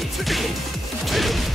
テレビ!